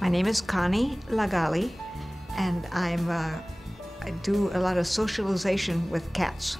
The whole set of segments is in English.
My name is Connie Lagali, and I'm uh, I do a lot of socialization with cats.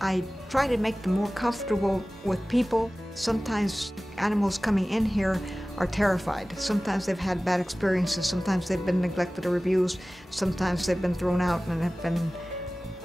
I try to make them more comfortable with people. Sometimes animals coming in here are terrified. Sometimes they've had bad experiences. Sometimes they've been neglected or abused. Sometimes they've been thrown out and have been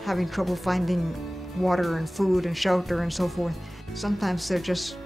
having trouble finding water and food and shelter and so forth. Sometimes they're just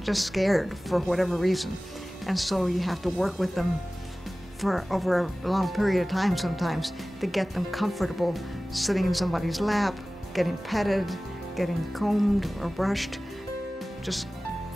just scared for whatever reason. And so you have to work with them for over a long period of time sometimes to get them comfortable sitting in somebody's lap, getting petted, getting combed or brushed, just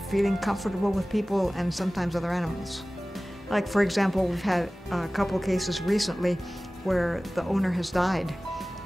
feeling comfortable with people and sometimes other animals. Like for example, we've had a couple cases recently where the owner has died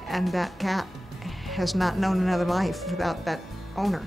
and that cat has not known another life without that owner.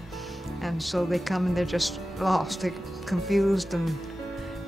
And so they come and they're just lost, they're confused and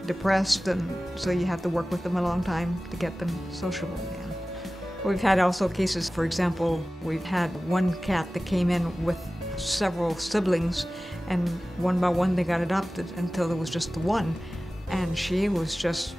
depressed, and so you have to work with them a long time to get them sociable again. We've had also cases, for example, we've had one cat that came in with several siblings, and one by one they got adopted until there was just the one. And she was just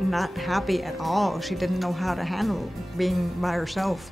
not happy at all. She didn't know how to handle being by herself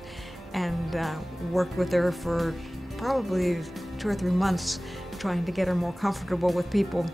and uh, worked with her for probably two or three months trying to get her more comfortable with people.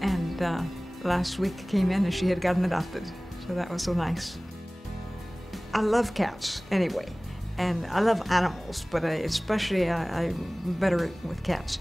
And uh, last week came in and she had gotten adopted. So that was so nice. I love cats anyway, and I love animals, but I, especially I, I'm better with cats.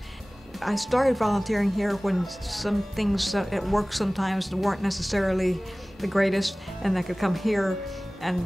I started volunteering here when some things uh, at work sometimes weren't necessarily the greatest, and I could come here and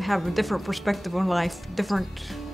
have a different perspective on life, different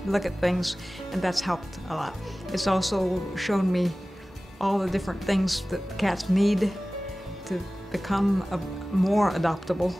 look at things, and that's helped a lot. It's also shown me all the different things that cats need to become a, more adoptable.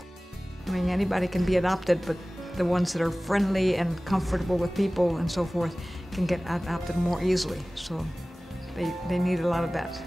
I mean, anybody can be adopted, but the ones that are friendly and comfortable with people and so forth can get adopted more easily. So they, they need a lot of that.